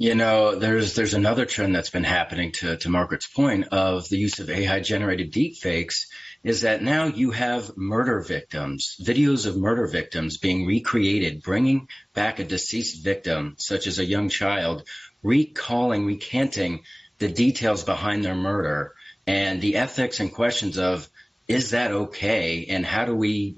You know, there's there's another trend that's been happening to, to Margaret's point of the use of AI generated deepfakes is that now you have murder victims, videos of murder victims being recreated, bringing back a deceased victim, such as a young child, recalling, recanting the details behind their murder and the ethics and questions of is that okay and how do we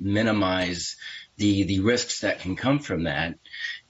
minimize the the risks that can come from that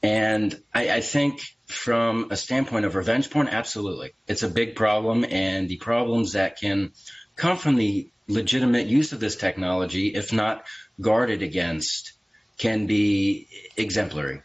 and I, I think from a standpoint of revenge porn, absolutely. It's a big problem, and the problems that can come from the legitimate use of this technology, if not guarded against, can be exemplary.